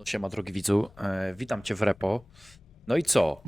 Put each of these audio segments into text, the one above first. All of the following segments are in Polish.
No Siema drogi widzu, e, witam cię w repo. No i co?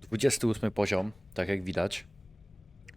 28 poziom, tak jak widać.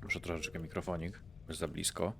Muszę troszeczkę mikrofonik, jest za blisko.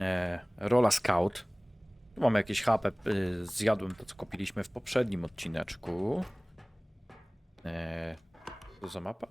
E, rola Scout. Tu mamy jakieś HP, y, zjadłem to co kupiliśmy w poprzednim odcineczku. E, co za mapa?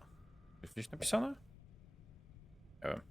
Jest gdzieś napisane? Nie wiem.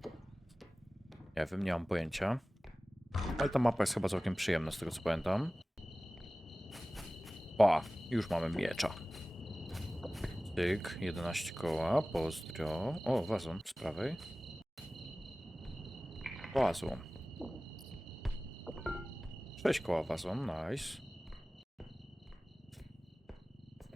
Nie wiem, nie mam pojęcia. Ale ta mapa jest chyba całkiem przyjemna z tego co pamiętam. Pa, już mamy miecza. Tyk, 11 koła, pozdro. O, wazon z prawej. Wazon. 6 koła wazon, nice.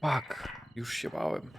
Fuck, już się bałem.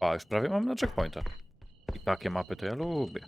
A, już prawie mam na checkpointa. I takie mapy to ja lubię.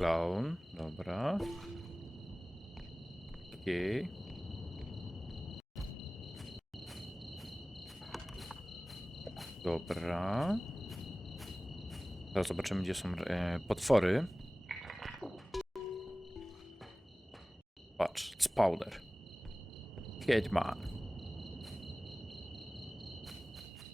Clown, dobra. Okej. Dobra. Teraz zobaczymy, gdzie są e, potwory. Patrz, it's powder. Wiedźman.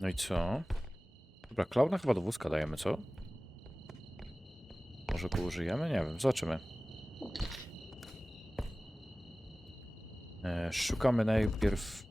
No i co? Dobra, klauna chyba do wózka dajemy, co? Może go użyjemy? Nie wiem, zobaczymy. E, szukamy najpierw...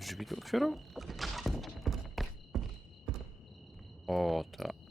Drzwi tu otwierał? O, tak.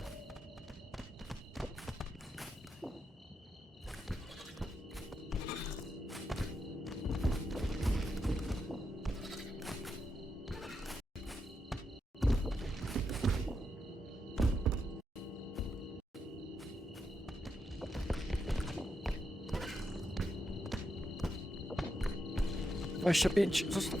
Dwadzieścia pięć, zostaw.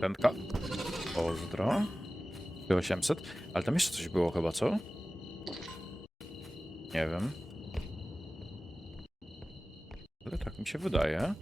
Pętka. Pozdro. 800. Ale tam jeszcze coś było chyba, co? Nie wiem. Ale tak mi się wydaje.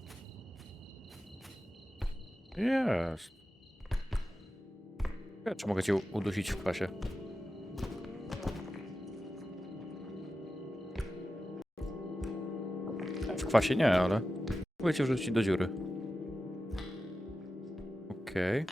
Jest. Ja, czy mogę cię udusić w kwasie? Kwasie nie, ale mogę cię wrzucić do dziury. Okej.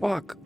Fuck.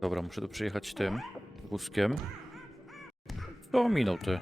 Dobra, muszę tu przyjechać tym wózkiem. To minął. Ty.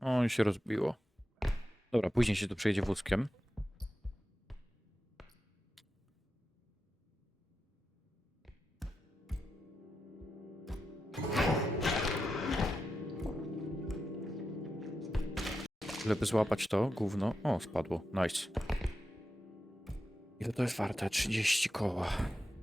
O, i się rozbiło. Dobra, później się tu przejedzie wózkiem. Żeby złapać to gówno. O, spadło. Nice. Ile to jest warte? 30 koła.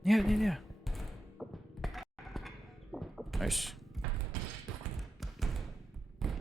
Nie, nie, nie. Nice.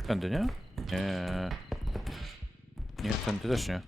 Tędy, nie? Nie. Nie, tędy też nie.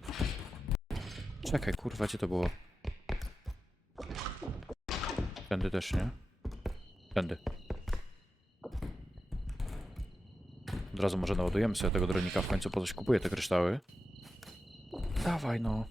Czekaj, kurwa, gdzie to było? Tędy też nie. Tędy. Od razu może naładujemy sobie tego dronika, w końcu po coś kupuję te kryształy. Dawaj no.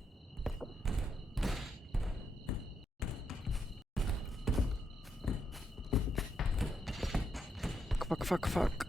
Kwak, kwak, kwak.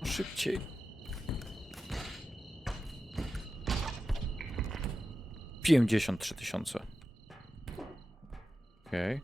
No szybciej. Pięćdziesiąt trzy tysiące. Okej.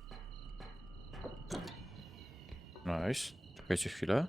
Nice. Czekajcie chwilę.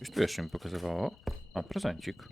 Już tu jeszcze mi pokazywało. A, prezencik.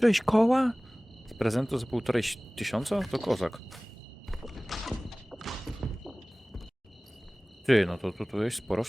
Sześć koła? Z prezentu za półtorej tysiąca? To kozak. Ty, no to tu jest sporo.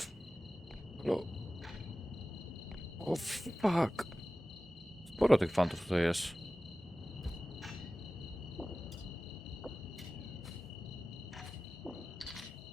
No. Fuck. Sporo tych fantów tutaj jest.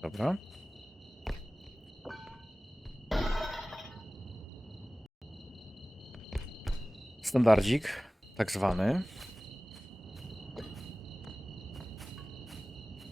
Dobra. Standardzik, tak zwany.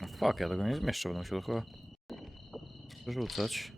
No fuck, ja tego nie zmieszczę, będę musiał chyba przerzucać.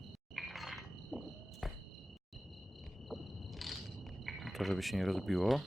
To, żeby się nie rozbiło.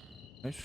Nice.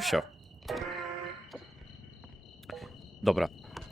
Wsio. Dobra.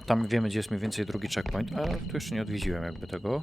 Tam wiemy, gdzie jest mniej więcej drugi checkpoint, ale tu jeszcze nie odwiedziłem jakby tego.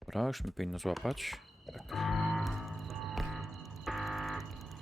Dobra, już mi powinno złapać. Tak.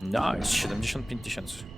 Nice, 75 tysięcy.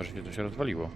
Chyba, że się się rozwaliło.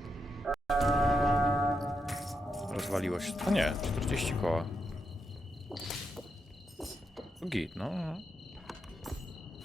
Rozwaliło się. A nie, 40 koła. Git, no.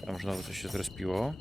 Tam znowu coś się zrespiło.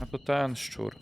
A to ten szczur.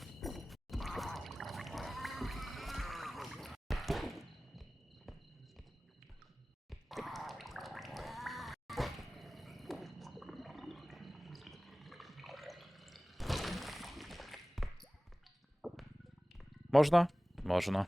Można? Można.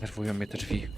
Nerwują mnie te drzwi.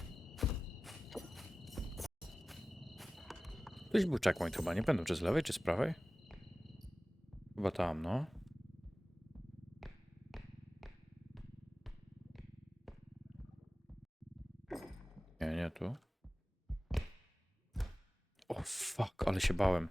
Ktoś był checkpoint chyba, nie będą czy z lewej, czy z prawej? Chyba tam, no. Nie, nie tu. O fuck, ale się bałem.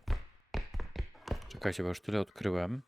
Czekajcie, bo już tyle odkryłem.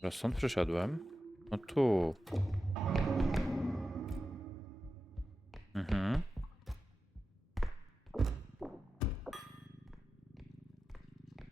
Teraz stąd przyszedłem. No tu. Mhm.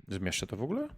Zmieszczę to w ogóle?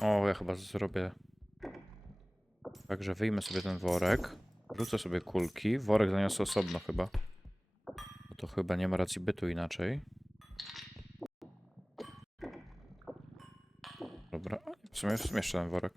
O, ja chyba zrobię. Także wyjmę sobie ten worek. Wrzucę sobie kulki. Worek zaniosę osobno chyba. Bo to chyba nie ma racji bytu inaczej. Dobra, w sumie zmieszczę ten worek.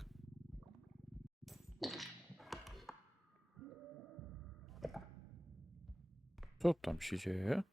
Co tam się dzieje?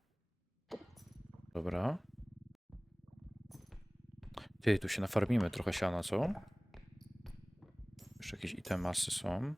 Dobra. Ty, tu się nafarmimy trochę siana, co? Jeszcze jakieś itemasy są.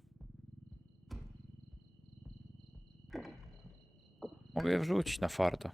Je wrzucić na farta.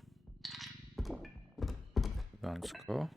Elegancko.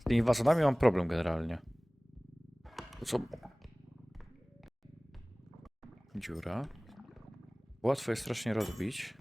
Z tymi wazonami mam problem generalnie. To co? Dziura. Łatwo jest strasznie rozbić.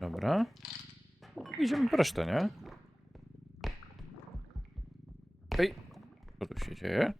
Dobra. Idziemy po resztę, nie? Ej, co tu się dzieje?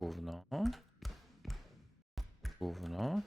Gówno. Gówno.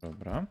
Dobra.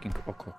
King oko.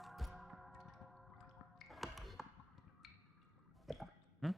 Hmm?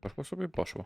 Poszło sobie, poszło.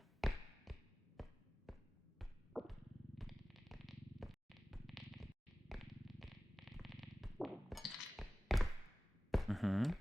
Mhm.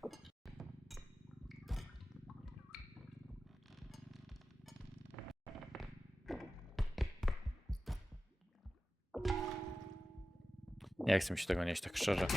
Nie chcę mi się tego nieść, tak szczerze.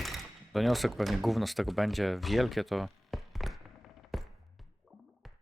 Doniosek pewnie gówno z tego będzie wielkie, to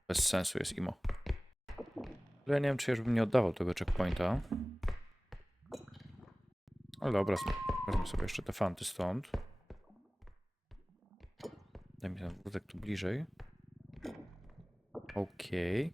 bez sensu jest imo. Ale ja nie wiem, czy już bym nie oddawał tego checkpointa. Ale dobra, wezmę sobie jeszcze te fanty stąd. Daj mi ten wózek tu bliżej. Okej.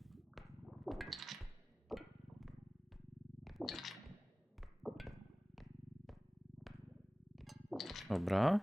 Dobra.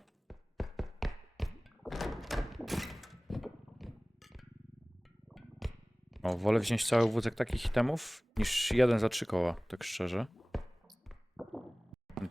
O, wolę wziąć cały wózek takich itemów niż jeden za trzy koła, tak szczerze.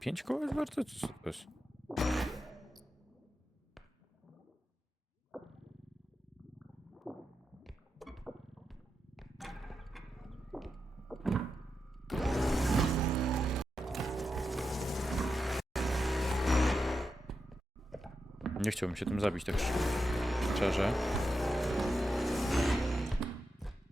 Pięć koła jest warte? Co to jest? Chciałbym się tym zabić, tak szczerze.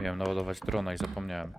Miałem naładować drona i zapomniałem.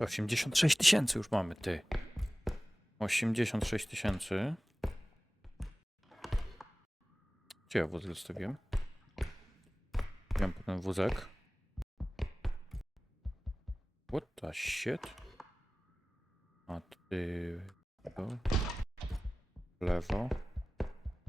Osiemdziesiąt sześć tysięcy już mamy, ty. 86 tysięcy. Gdzie ja wózek zostawiłem? Wziąłem potem wózek. What the shit? A ty... Lewo.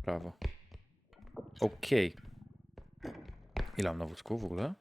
Prawo. Okej. Ile mam na wózku w ogóle?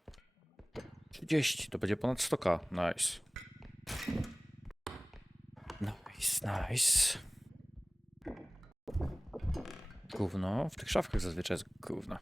30, to będzie ponad 100k. Nice. Nice. Gówno. W tych szafkach zazwyczaj jest gówno.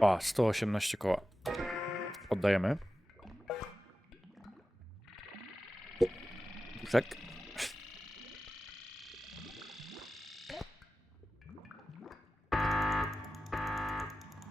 A, 118 koła. Oddajemy. Duszek.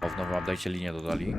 O, w nowym update'cie linię dodali.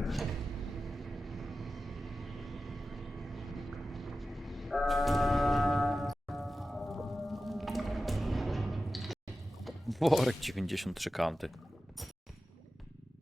Worek 93 kanty.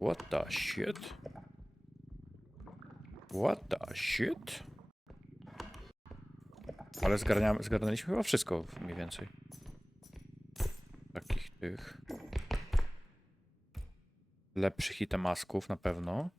What the shit? What the shit? Ale zgarniamy, zgarnęliśmy chyba wszystko mniej więcej. Takich tych. Lepszych itemasków na pewno.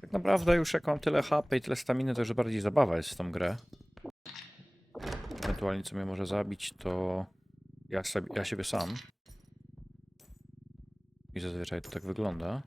Tak naprawdę już jak mam tyle HP i tyle staminy, to już bardziej zabawa jest w tą grę. Ewentualnie co mnie może zabić, to ja, sobie, ja siebie sam. I zazwyczaj to tak wygląda.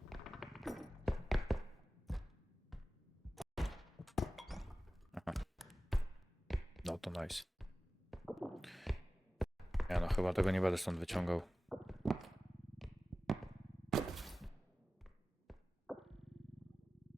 Aha. No to nice. Ja no chyba tego nie będę stąd wyciągał.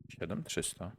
Siedem trzysta.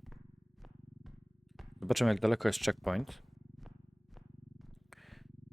Zobaczymy jak daleko jest checkpoint.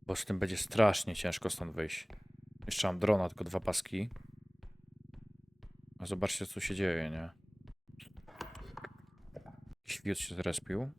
Bo z tym będzie strasznie ciężko stąd wyjść. Jeszcze mam drona, tylko dwa paski. A zobaczcie co się dzieje, nie? Wirus się zrespił.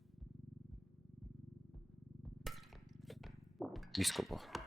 Blisko było.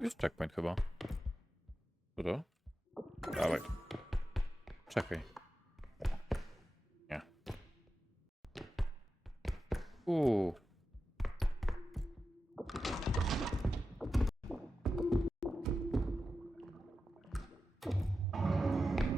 Jest checkpoint chyba. Co to? Dawaj. Czekaj. Nie. Uuu.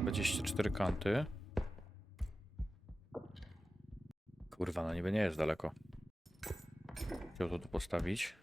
Dwadzieścia cztery kanty. Kurwa, no niby nie jest daleko. Chciał to tu postawić.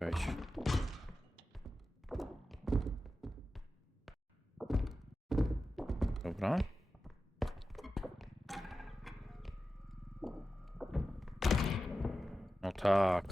Wejdź. Dobra. No tak.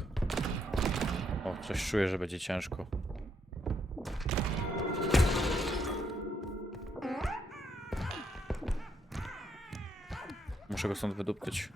O, coś czuję, że będzie ciężko. Muszę go stąd wydupcyć.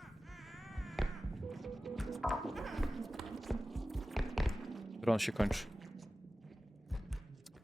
Dron się kończy.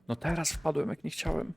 No teraz wpadłem, jak nie chciałem.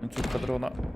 Końcówka drona.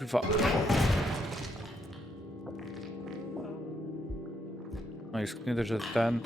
Kurwa. No i sknidę, że ten...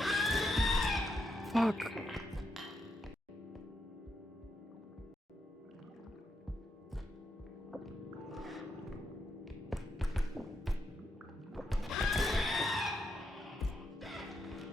Fuck.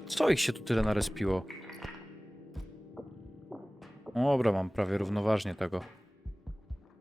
Co ich się tu tyle narespiło? Dobra, mam prawie równoważnie tego.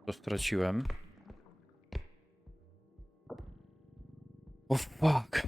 To straciłem. O fuck.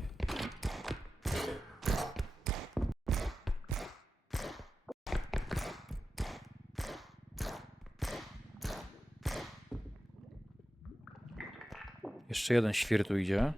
Jeszcze jeden świr tu idzie.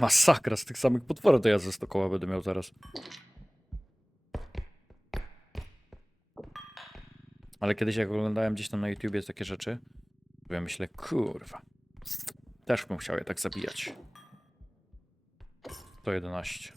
Masakra, z tych samych potworów to ja ze 100 koła będę miał zaraz. Ale kiedyś jak oglądałem gdzieś tam na YouTubie takie rzeczy, to ja myślę, kurwa, też bym chciał je tak zabijać. 111.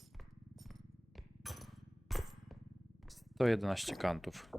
111 kantów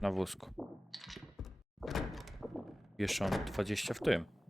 na wózku. Jeszcze on 20 w tym.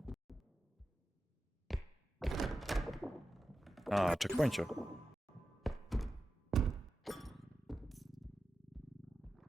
A, checkpoincie.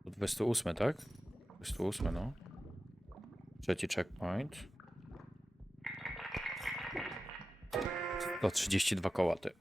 To 28, tak? 28, no. Trzeci checkpoint. To 32 koła, ty.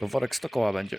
To worek 100 koła będzie.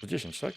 To 10, tak?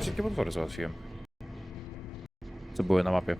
Wszystkie potwory załatwiłem. Co były na mapie.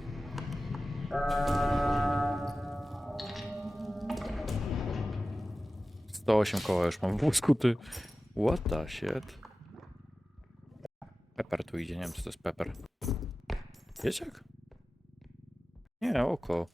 Sto osiem koła już mam w wózku, ty. What the shit? Pepper tu idzie, nie wiem co to jest pepper. Wieciak? Nie, oko.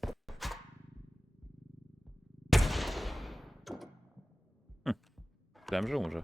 Hm. Że umrze.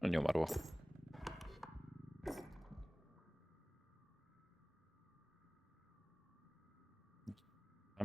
Ale nie umarło.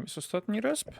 Jest ostatni resp?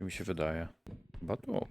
Mi się wydaje. Chyba tu.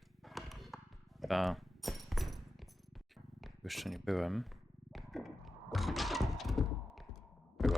Ta. Jeszcze nie byłem.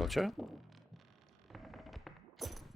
Cię?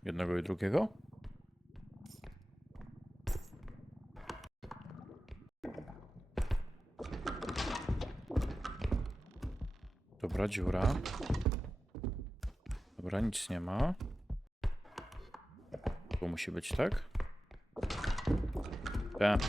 Jednego i drugiego? Dobra, dziura. Dobra, nic nie ma. Tu musi być, tak? Tak.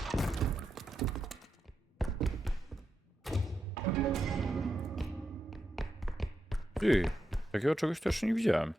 Ty, takiego czegoś też nie widziałem.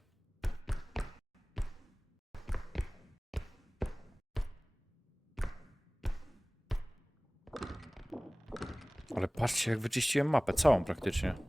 Ale patrzcie, jak wyczyściłem mapę, całą praktycznie.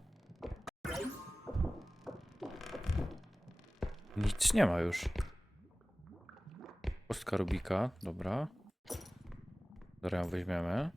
Nic nie ma już. Kostka Rubika, dobra. Zaraz ją weźmiemy.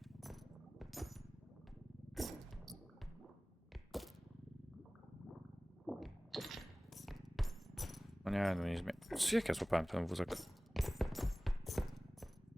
No nie, no nie zmienię. Jak ja złapałem ten wózek?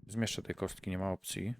Zmieszczę tej kostki, nie ma opcji.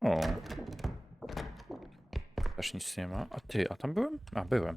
O. Też nie ma. A ty, a tam byłem? A, byłem.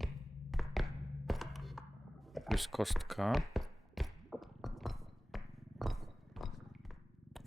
Jest kostka.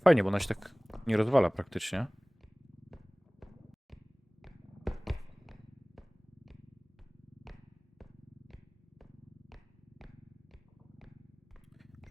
Fajnie, bo ona się tak nie rozwala praktycznie.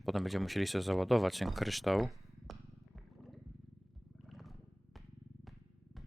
Potem będziemy musieli sobie załadować ten kryształ.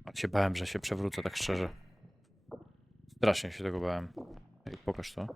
A się bałem, że się przewrócę, tak szczerze. Strasznie się tego bałem. Ej, pokaż to.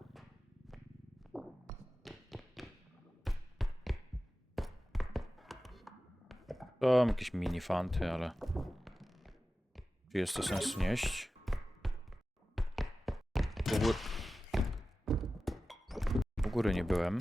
To mam jakieś minifanty, ale... Czy jest to sens nieść? U góry... U góry nie byłem.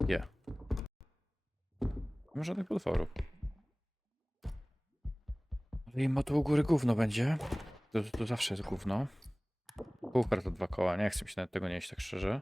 Nie. Yeah. Nie ma żadnych potworów. I ma tu u góry gówno będzie. To, to zawsze jest gówno. Półkar to dwa koła, nie chcę się nawet tego nieść, tak szczerze.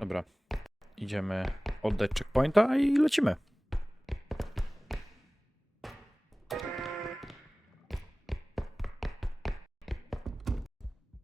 Dobra. Idziemy oddać checkpointa i lecimy.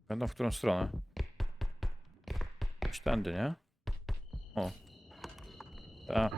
Będą w którą stronę? Tędy, nie? O. Tak.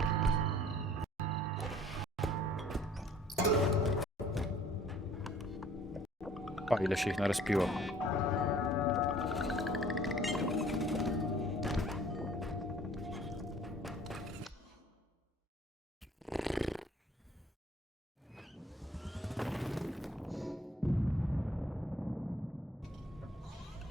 A, ile się ich narespiło.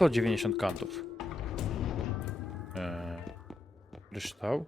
To 90 kantów. Eee, kryształ?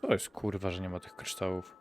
Co jest kurwa, że nie ma tych kryształów?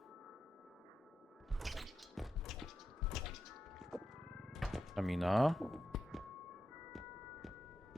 Stamina.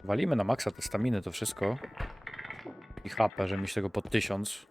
Walimy na maksa te staminy, to wszystko. I HP, żeby mieć tego pod 1000.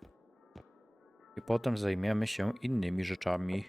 I potem zajmiemy się innymi rzeczami.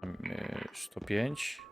Tam, e, 105.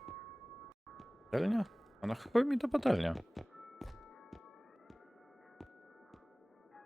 Patelnia? A na chuj mi to patelnia.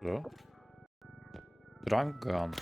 Co? Drunk gun.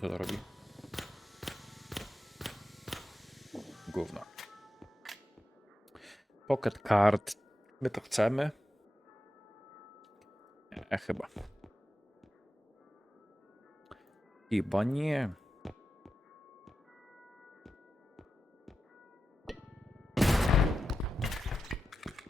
Co to robi? Gówno. Pocket card. My to chcemy? Nie, chyba. Chyba nie.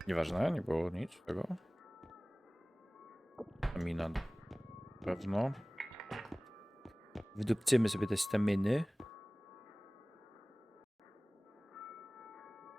Nieważne, nie było nic tego. Stamina. na Pewno. Wydupcymy sobie te staminy.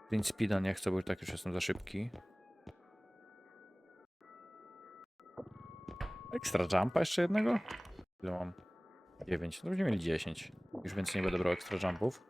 Sprint speeda nie chcę, bo i tak już jestem za szybki. Ekstra jumpa jeszcze jednego? Ile mam? 9. No będziemy mieli 10. Już więcej nie będę brał ekstra jumpów.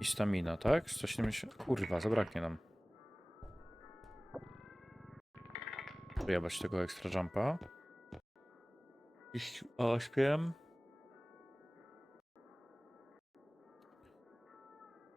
I stamina, tak? 170. Kurwa, zabraknie nam. Wyjebać tego ekstra jumpa. Iść 8.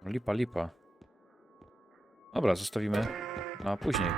Lipa, lipa. Dobra, zostawimy na później.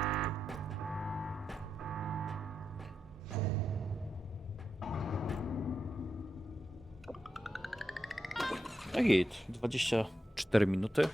Tak git, 24 minuty.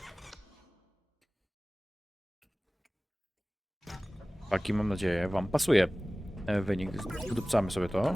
Taki mam nadzieję wam pasuje e, wynik. Wdupcamy sobie to.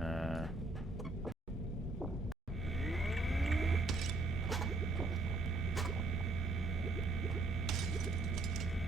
Eee.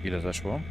Ile zeszło?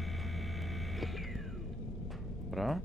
Dobra.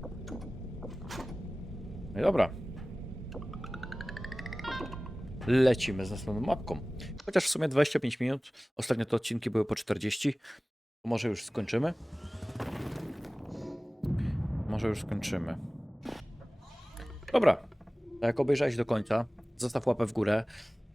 No dobra. Lecimy z następną mapką. Chociaż w sumie 25 minut. Ostatnio te odcinki były po 40. To może już skończymy? Może już skończymy. Dobra. Tak jak obejrzałeś do końca, zostaw łapę w górę,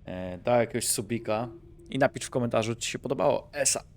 e, daj jakiegoś subika i napisz w komentarzu, czy ci się podobało. Esa.